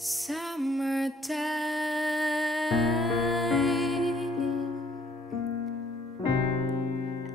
Summertime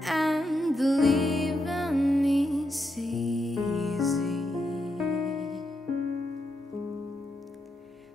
and the living is easy.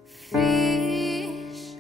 Fish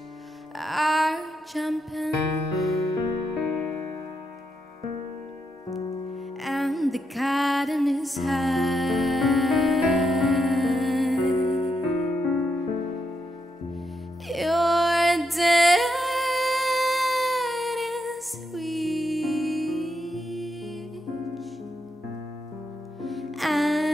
are jumping and the cotton is high.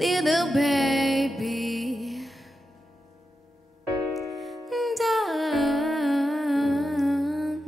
Little baby.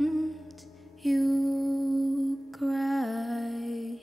Don't you cry.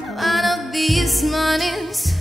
One of these mornings,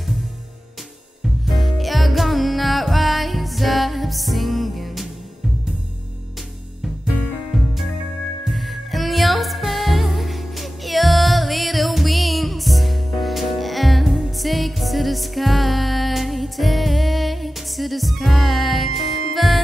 the sky, take to the sky. By.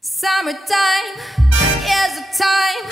Summertime time.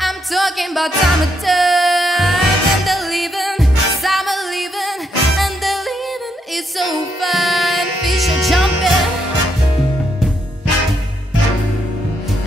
I'm talking about time, and the living, summer living, and the living is so fun. Fish are jumping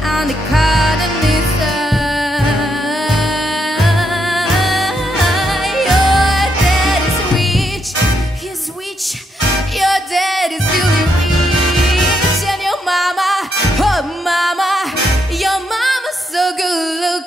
and the cotton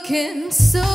looking, so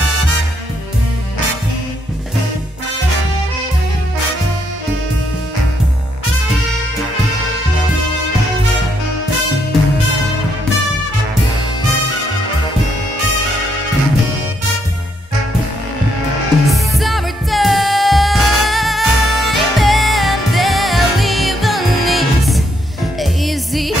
easy.